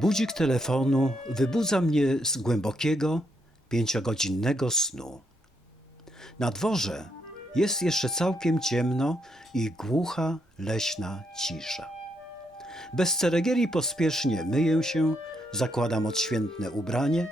Budzik telefonu wybudza mnie z głębokiego, pięciogodzinnego snu. Na dworze jest jeszcze całkiem ciemno i głucha, leśna cisza. Bez ceregieli pospiesznie myję się, zakładam odświętne ubranie,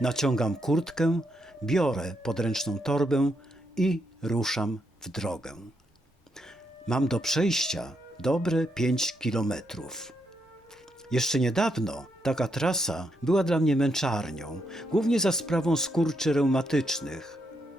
naciągam kurtkę, biorę podręczną torbę i ruszam w drogę. Mam do przejścia dobre pięć kilometrów. Jeszcze niedawno taka trasa była dla mnie męczarnią, głównie za sprawą skurczy reumatycznych.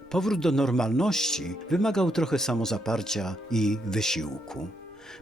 Powrót do normalności wymagał trochę samozaparcia i wysiłku.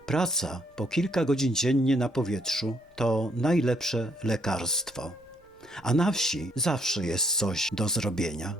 Praca po kilka godzin dziennie na powietrzu to najlepsze lekarstwo. A na wsi zawsze jest coś do zrobienia.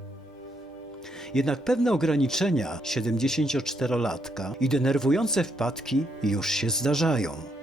Jednak pewne ograniczenia 74-latka i denerwujące wpadki już się zdarzają.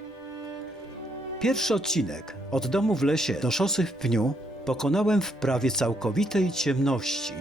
Pierwszy odcinek od domu w lesie do szosy w pniu pokonałem w prawie całkowitej ciemności.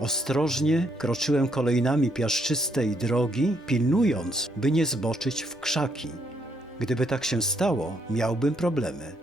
Ostrożnie kroczyłem kolejnami piaszczystej drogi, pilnując, by nie zboczyć w krzaki. Gdyby tak się stało, miałbym problemy.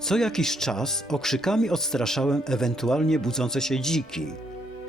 Co jakiś czas okrzykami odstraszałem ewentualnie budzące się dziki.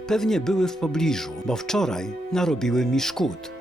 Pewnie były w pobliżu, bo wczoraj narobiły mi szkód.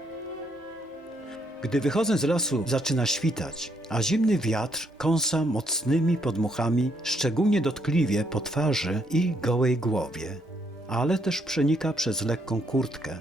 Gdy wychodzę z lasu, zaczyna świtać, a zimny wiatr kąsa mocnymi podmuchami, szczególnie dotkliwie po twarzy i gołej głowie, ale też przenika przez lekką kurtkę.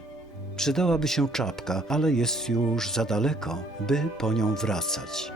Przydałaby się czapka, ale jest już za daleko, by po nią wracać.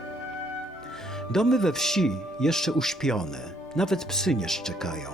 Domy we wsi jeszcze uśpione, nawet psy nie szczekają.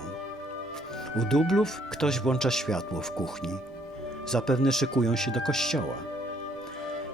U dublów ktoś włącza światło w kuchni. Zapewne szykują się do kościoła.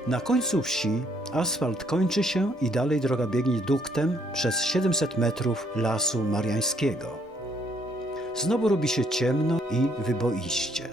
Na końcu wsi asfalt kończy się i dalej droga biegnie duktem przez 700 metrów lasu mariańskiego. Znowu robi się ciemno i wyboiście.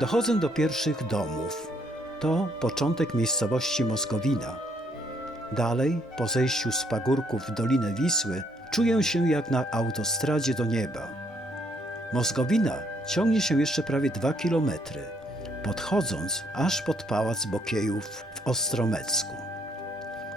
Dochodzę do pierwszych domów. To początek miejscowości Moskowina. Dalej, po zejściu z pagórków w Dolinę Wisły, czuję się jak na autostradzie do nieba. Moskowina ciągnie się jeszcze prawie dwa kilometry, podchodząc aż pod pałac Bokiejów w Ostromecku.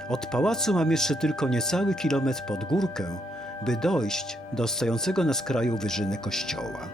Od pałacu mam jeszcze tylko niecały kilometr pod górkę, by dojść do stojącego na skraju wyżyny kościoła.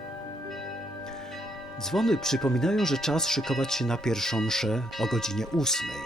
Dzwony przypominają, że czas szykować się na pierwszą mszę o godzinie ósmej.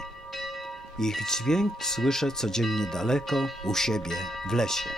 Ich dźwięk słyszę codziennie daleko, u siebie, w lesie.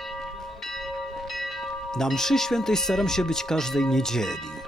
Na mszy świętej staram się być każdej niedzieli.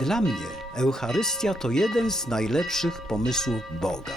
Dla mnie Eucharystia to jeden z najlepszych pomysłów Boga.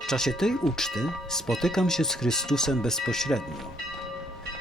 W czasie tej uczty spotykam się z Chrystusem bezpośrednio.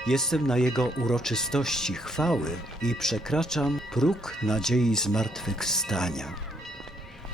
Jestem na Jego uroczystości chwały i przekraczam próg nadziei zmartwychwstania.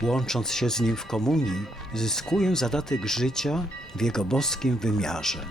Łącząc się z Nim w komunii, zyskuję zadatek życia w Jego boskim wymiarze.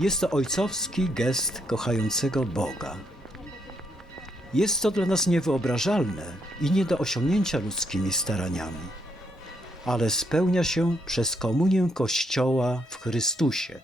Jest to ojcowski gest kochającego Boga. Jest to dla nas niewyobrażalne i nie do osiągnięcia ludzkimi staraniami, ale spełnia się przez komunię Kościoła w Chrystusie.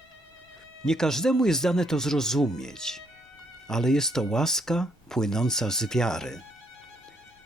Nie każdemu jest dane to zrozumieć, ale jest to łaska płynąca z wiary.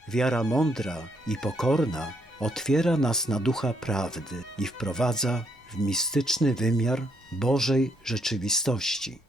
Wiara mądra i pokorna otwiera nas na ducha prawdy i wprowadza w mistyczny wymiar Bożej rzeczywistości.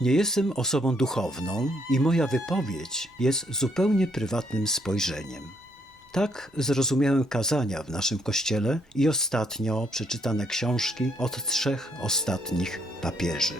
Nie jestem osobą duchowną i moja wypowiedź jest zupełnie prywatnym spojrzeniem. Tak zrozumiałem kazania w naszym kościele i ostatnio przeczytane książki od trzech ostatnich papieży.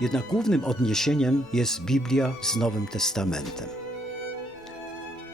Jednak głównym odniesieniem jest Biblia z Nowym Testamentem.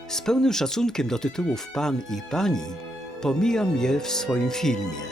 Z pełnym szacunkiem do tytułów Pan i Pani pomijam je w swoim filmie,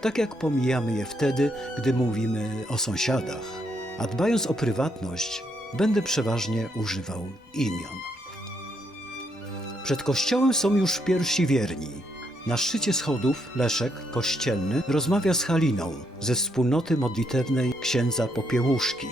tak jak pomijamy je wtedy, gdy mówimy o sąsiadach a dbając o prywatność, będę przeważnie używał imion. Przed kościołem są już pierwsi wierni. Na szczycie schodów Leszek, kościelny, rozmawia z Haliną ze wspólnoty modlitewnej księdza Popiełuszki.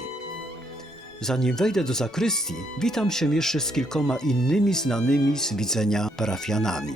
Zanim wejdę do zakrystii, witam się jeszcze z kilkoma innymi znanymi z widzenia parafianami.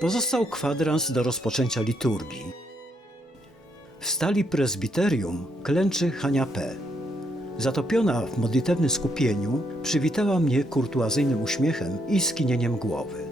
Pozostał kwadrans do rozpoczęcia liturgii. W stali prezbiterium klęczy Hania P. Zatopiona w modlitewnym skupieniu, przywitała mnie kurtuazyjnym uśmiechem i skinieniem głowy.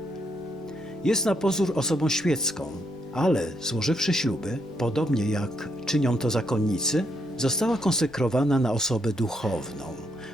Jest na pozór osobą świecką, ale złożywszy śluby, podobnie jak czynią to zakonnicy, została konsekrowana na osobę duchowną.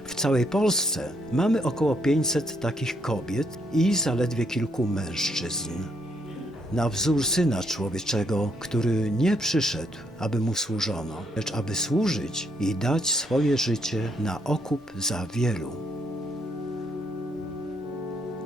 W całej Polsce mamy około 500 takich kobiet i zaledwie kilku mężczyzn. Na wzór Syna Człowieczego, który nie przyszedł, aby mu służono, lecz aby służyć i dać swoje życie na okup za wielu.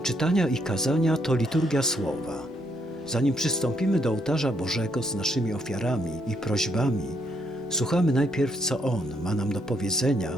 Czytania i kazania to liturgia słowa. Zanim przystąpimy do ołtarza Bożego z naszymi ofiarami i prośbami, słuchamy najpierw, co On ma nam do powiedzenia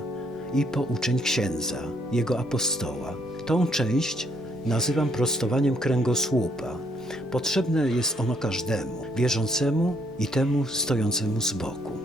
i pouczeń księdza, jego apostoła. Tą część nazywam prostowaniem kręgosłupa. Potrzebne jest ono każdemu, wierzącemu i temu stojącemu z boku.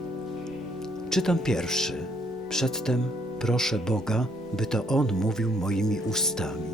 Czytam pierwszy. Przedtem proszę Boga, by to On mówił moimi ustami.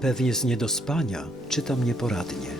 Pewnie z niedospania czytam nieporadnie.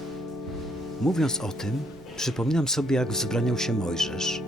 Mówiąc o tym, przypominam sobie, jak wzbraniał się Mojżesz.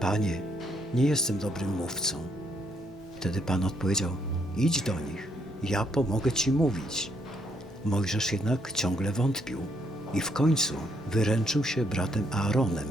Panie, nie jestem dobrym mówcą. Wtedy Pan odpowiedział: Idź do nich, ja pomogę ci mówić. Mojżesz jednak ciągle wątpił i w końcu wyręczył się bratem Aaronem.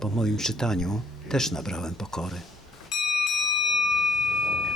Po moim czytaniu też nabrałem pokory.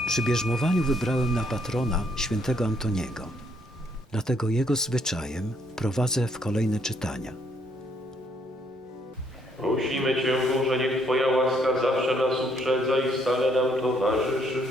Przy bierzmowaniu wybrałem na patrona świętego Antoniego. Dlatego jego zwyczajem prowadzę w kolejne czytania. Prosimy Cię, Boże, niech Twoja łaska zawsze nas uprzedza i stale nam towarzyszy,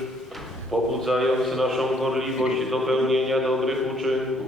pobudzając naszą gorliwość do pełnienia dobrych uczynków.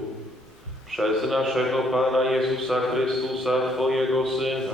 Przez naszego Pana Jezusa Chrystusa, Twojego Syna,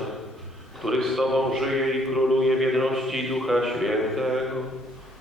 który z Tobą żyje i króluje w jedności Ducha Świętego,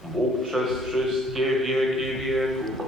Bóg przez wszystkie wieki wieków.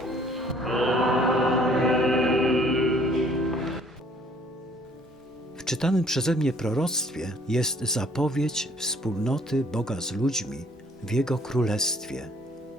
W czytanym przeze mnie proroctwie jest zapowiedź wspólnoty Boga z ludźmi w Jego Królestwie,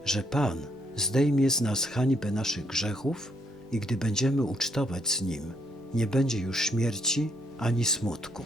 że Pan zdejmie z nas hańbę naszych grzechów i gdy będziemy ucztować z Nim, nie będzie już śmierci ani smutku.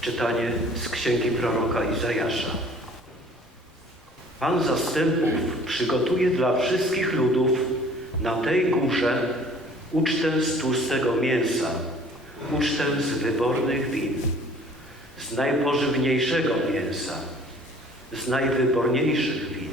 Czytanie z księgi proroka Izajasza. Pan zastępów przygotuje dla wszystkich ludów na tej górze ucztę z tłustego mięsa, ucztę z wybornych win, z najpożywniejszego mięsa, z najwyborniejszych win.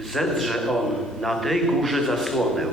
Zedrze on na tej górze zasłonę,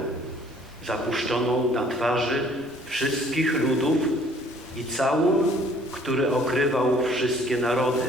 zapuszczoną na twarzy wszystkich ludów i całun, który okrywał wszystkie narody.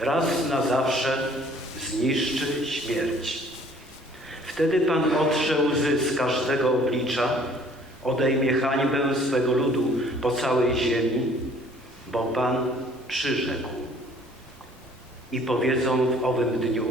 Raz na zawsze zniszczy śmierć. Wtedy Pan otrze łzy z każdego oblicza, odejmie hańbę swego ludu po całej ziemi, bo Pan przyrzekł. I powiedzą w owym dniu,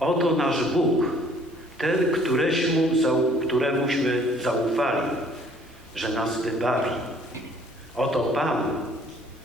Oto nasz Bóg, ten, któreśmy, któremuśmy zaufali, że nas wybawi. Oto Pan,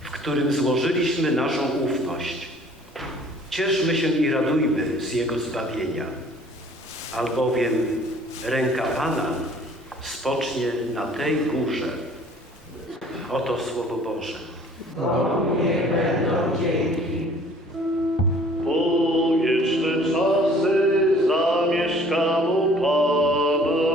w którym złożyliśmy naszą ufność. Cieszmy się i radujmy z Jego zbawienia, albowiem ręka Pana spocznie na tej górze. Oto Słowo Boże. Po wieczne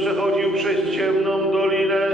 przechodził przez ciemną dolinę,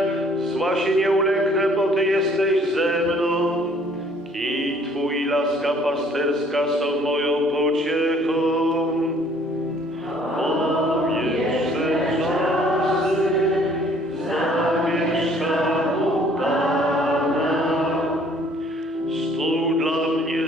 zła się nie ulęknę, bo Ty jesteś ze mną. Kij Twój i laska pasterska są moją pociechą.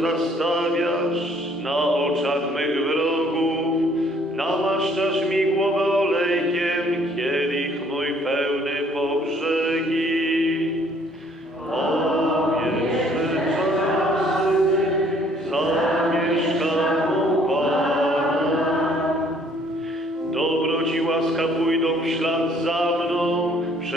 Zastawiasz na oczach mych wrogów, namaszczasz mi głowę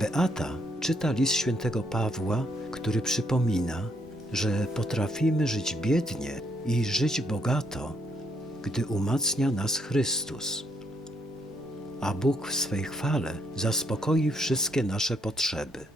Beata czyta list świętego Pawła, który przypomina, że potrafimy żyć biednie i żyć bogato, gdy umacnia nas Chrystus. A Bóg w swej chwale zaspokoi wszystkie nasze potrzeby.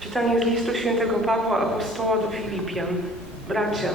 Czytanie z listu świętego Pawła apostoła do Filipian. Bracia,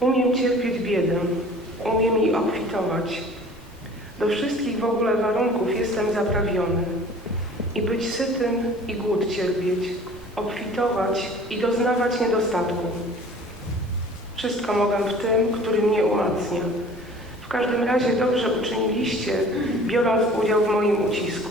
umiem cierpieć biedę, umiem jej obfitować. Do wszystkich w ogóle warunków jestem zaprawiony. I być sytym i głód cierpieć, obfitować i doznawać niedostatku. Wszystko mogę w tym, który mnie umacnia. W każdym razie dobrze uczyniliście, biorąc udział w moim ucisku.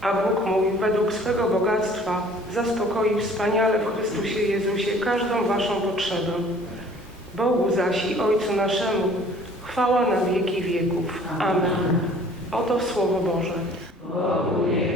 A Bóg mój według swego bogactwa zaspokoi wspaniale w Chrystusie Jezusie każdą waszą potrzebę. Bogu zaś i Ojcu naszemu chwała na wieki wieków. Amen. Oto Słowo Boże. Alleluja,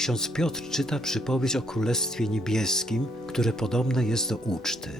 Ksiądz Piotr czyta przypowieść o Królestwie Niebieskim, które podobne jest do uczty.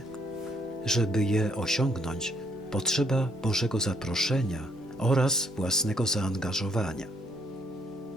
Żeby je osiągnąć, potrzeba Bożego zaproszenia oraz własnego zaangażowania.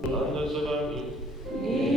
Pan z wami.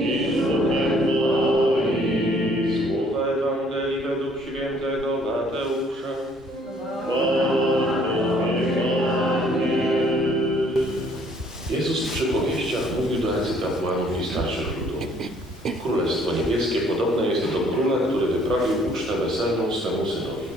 Ucztę weselną swemu synowi.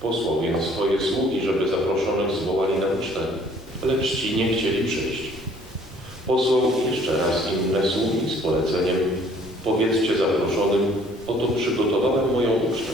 Posłał więc swoje sługi, żeby zaproszonych zwołali na ucztę, lecz ci nie chcieli przyjść. Posłał jeszcze raz inne sługi z poleceniem Powiedzcie zaproszonym, oto przygotowałem moją ucztę.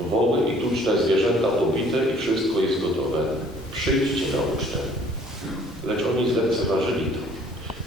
Woły i tuczne zwierzęta pobite i wszystko jest gotowe. Przyjdźcie na ucztę. Lecz oni zlekceważyli to.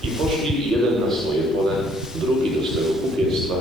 I poszli jeden na swoje pole, drugi do swego kupiectwa,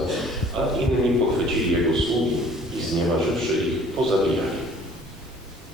a inni pochwycili jego sługi i znieważywszy ich, pozabijali.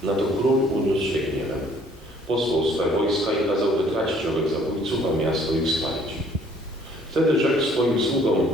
Na to król uniósł się gniewem. Posłał swe wojska i kazał wytracić owych zabójców, a miasto ich spalić. Wtedy rzekł swoim sługom,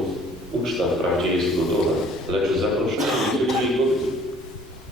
uczta wprawdzie jest gotowa, lecz zaproszeni byli godni.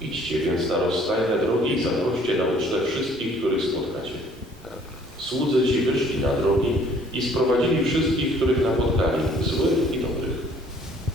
Idźcie więc na rozstajne drogi i zaproście na ucztę wszystkich, których spotkacie. Słudzy ci wyszli na drogi i sprowadzili wszystkich, których napotkali, złych i dobrych.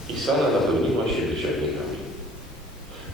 I sala napełniła się biesiadnikami.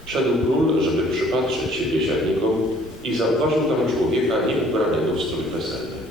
Szedł król, żeby przypatrzeć się biesiadnikom i zauważył tam człowieka nieubranego w strój weselny.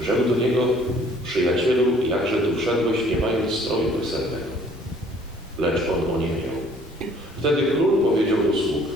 Rzekł do niego, przyjacielu, jakże tu wszedłeś, nie mając stroju weselnego. Lecz on oniemiał. Wtedy król powiedział do sług,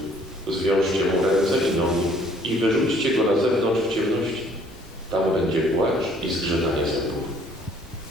zwiążcie mu ręce i nogi i wyrzućcie go na zewnątrz w ciemności. Tam będzie płacz i zgrzytanie zębów.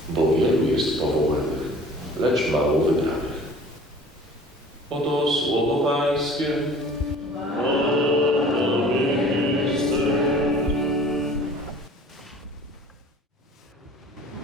Bo wielu jest powołanych, lecz mało wybranych. Oto słowo Pańskie.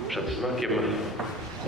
Przed znakiem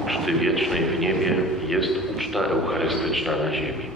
uczty wiecznej w niebie jest uczta eucharystyczna na ziemi.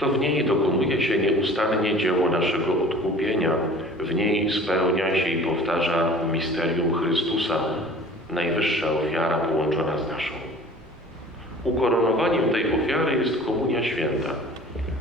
To w niej dokonuje się nieustannie dzieło naszego odkupienia, w niej spełnia się i powtarza misterium Chrystusa, najwyższa ofiara połączona z naszą. Ukoronowaniem tej ofiary jest komunia święta,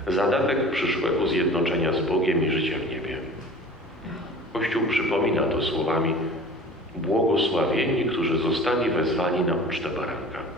zadatek przyszłego zjednoczenia z Bogiem i życia w niebie. Kościół przypomina to słowami Błogosławieni, którzy zostali wezwani na ucztę baranka.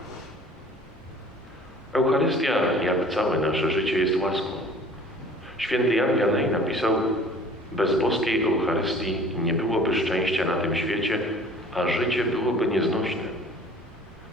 Eucharystia, jak całe nasze życie, jest łaską. Święty Jan Wianej napisał, bez boskiej Eucharystii nie byłoby szczęścia na tym świecie, a życie byłoby nieznośne.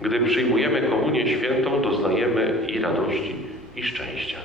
Gdy przyjmujemy komunię świętą, doznajemy i radości, i szczęścia.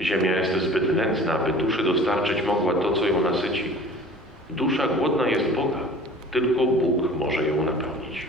Ziemia jest zbyt nędzna, aby duszy dostarczyć mogła to, co ją nasyci. Dusza głodna jest Boga, tylko Bóg może ją napełnić.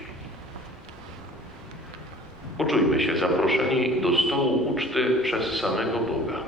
Poczujmy się zaproszeni do stołu uczty przez samego Boga.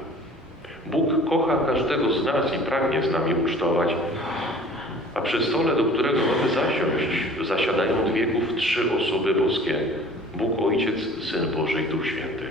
Bóg kocha każdego z nas i pragnie z nami ucztować, a przy stole, do którego mamy zasiąść, zasiadają od wieków trzy osoby boskie: Bóg Ojciec, Syn Boży i Duch Święty.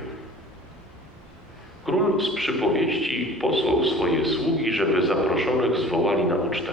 Król z przypowieści posłał swoje sługi, żeby zaproszonych zwołali na ucztę,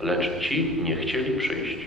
lecz ci nie chcieli przyjść.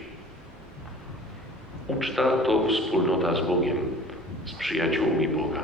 Uczta to wspólnota z Bogiem, z przyjaciółmi Boga.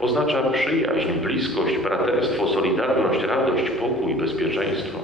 Oznacza przyjaźń, bliskość, braterstwo, solidarność, radość, pokój, bezpieczeństwo.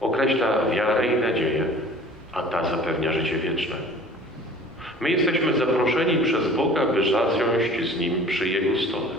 Określa wiarę i nadzieję, a ta zapewnia życie wieczne. My jesteśmy zaproszeni przez Boga, by zasiąść z Nim przy Jego stole.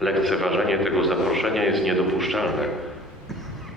Lekceważenie tego zaproszenia jest niedopuszczalne.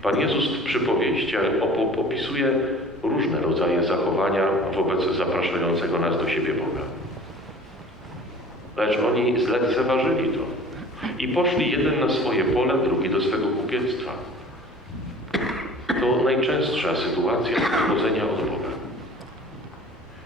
Pan Jezus w przypowieściach opisuje różne rodzaje zachowania wobec zapraszającego nas do siebie Boga. Lecz oni zlekceważyli to i poszli jeden na swoje pole, drugi do swego kupiectwa. To najczęstsza sytuacja odchodzenia od Boga.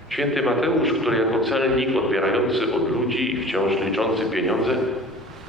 Święty Mateusz, który jako celnik odbierający od ludzi i wciąż liczący pieniądze,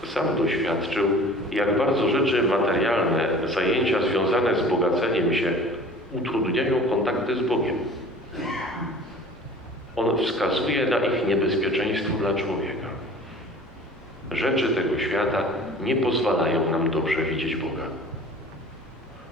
sam doświadczył, jak bardzo rzeczy materialne, zajęcia związane z bogaceniem się utrudniają kontakty z Bogiem. On wskazuje na ich niebezpieczeństwo dla człowieka. Rzeczy tego świata nie pozwalają nam dobrze widzieć Boga.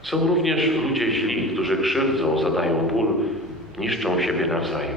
Są również ludzie źli, którzy krzywdzą, zadają ból, niszczą siebie nawzajem.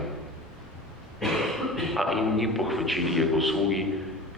A inni pochwycili Jego sługi,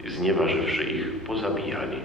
znieważywszy ich, pozabijali.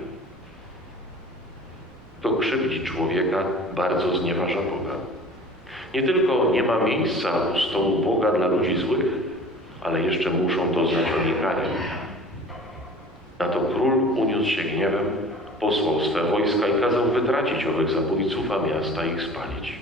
To krzywdzi człowieka, bardzo znieważa Boga. Nie tylko nie ma miejsca u stołu Boga dla ludzi złych, ale jeszcze muszą doznać oni kary. Na to król uniósł się gniewem, posłał swe wojska i kazał wytracić owych zabójców, a miasta ich spalić.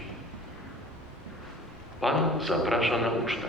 Pan zaprasza na ucztę.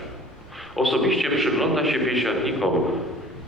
Osobiście przygląda się biesiadnikom,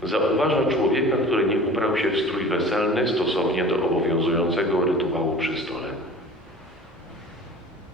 zauważa człowieka, który nie ubrał się w strój weselny stosownie do obowiązującego rytuału przy stole.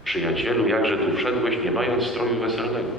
Przyjacielu, jakże tu wszedłeś, nie mając stroju weselnego?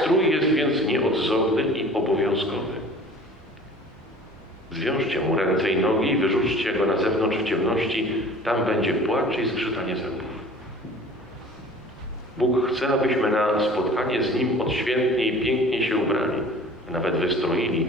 Strój jest więc nieodzowny i obowiązkowy. Zwiążcie mu ręce i nogi i wyrzućcie go na zewnątrz w ciemności, tam będzie płacz i zgrzytanie zębów. Bóg chce, abyśmy na spotkanie z Nim odświętnie i pięknie się ubrali, nawet wystroili.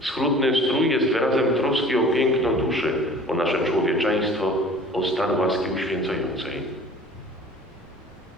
Schludny strój jest wyrazem troski o piękno duszy, o nasze człowieczeństwo, o stan łaski uświęcającej.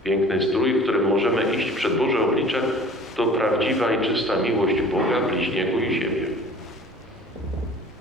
Piękny strój, w którym możemy iść przed Boże oblicze, to prawdziwa i czysta miłość Boga, bliźniego i siebie.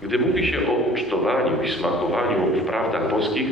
Gdy mówi się o ucztowaniu i smakowaniu w prawdach boskich,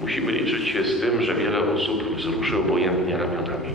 musimy liczyć się z tym, że wiele osób wzruszy obojętnie ramionami.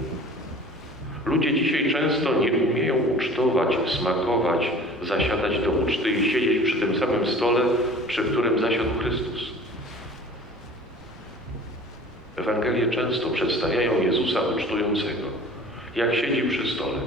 Ludzie dzisiaj często nie umieją ucztować, smakować, zasiadać do uczty i siedzieć przy tym samym stole, przy którym zasiadł Chrystus. Ewangelie często przedstawiają Jezusa ucztującego, jak siedzi przy stole.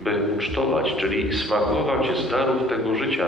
By ucztować, czyli smakować z darów tego życia,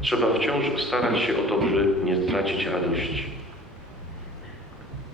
trzeba wciąż starać się o to, by nie stracić radości.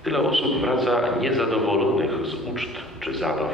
Tyle osób wraca niezadowolonych z uczt czy zabaw,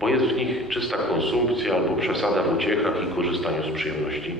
bo jest w nich czysta konsumpcja albo przesada w uciechach i korzystaniu z przyjemności.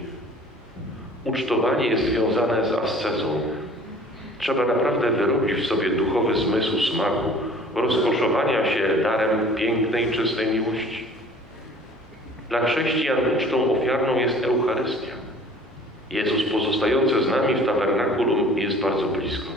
Ucztowanie jest związane z ascezą. Trzeba naprawdę wyrobić w sobie duchowy zmysł smaku, rozkoszowania się darem pięknej, czystej miłości. Dla chrześcijan ucztą ofiarną jest Eucharystia. Jezus pozostający z nami w tabernakulum jest bardzo blisko.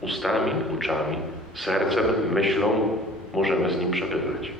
Ustami, oczami, sercem, myślą możemy z Nim przebywać.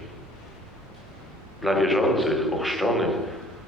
Dla wierzących, ochrzczonych,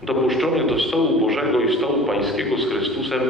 dopuszczonych do stołu Bożego i stołu Pańskiego z Chrystusem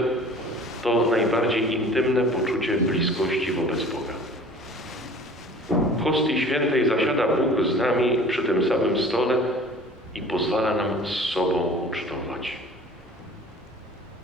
to najbardziej intymne poczucie bliskości wobec Boga. hostii świętej zasiada Bóg z nami przy tym samym stole i pozwala nam z sobą ucztować.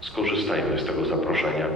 Skorzystajmy z tego zaproszenia.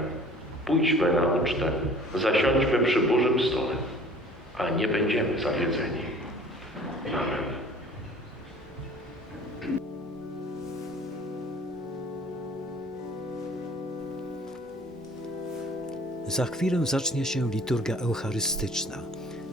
Pójdźmy na ucztę, zasiądźmy przy Bożym stole, a nie będziemy zawiedzeni. Amen. Za chwilę zacznie się liturgia eucharystyczna,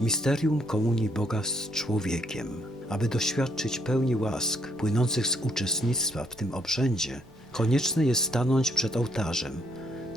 misterium komunii Boga z człowiekiem. Aby doświadczyć pełni łask płynących z uczestnictwa w tym obrzędzie, konieczne jest stanąć przed ołtarzem,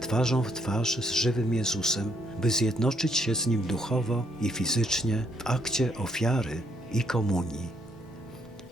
twarzą w twarz z żywym Jezusem, by zjednoczyć się z Nim duchowo i fizycznie w akcie ofiary i komunii.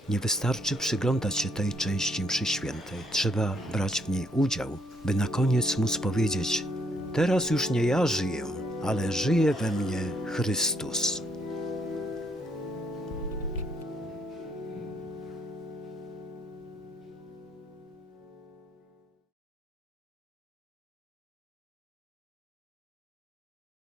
Nie wystarczy przyglądać się tej części mszy świętej. Trzeba brać w niej udział, by na koniec móc powiedzieć: Teraz już nie ja żyję, ale żyje we mnie Chrystus.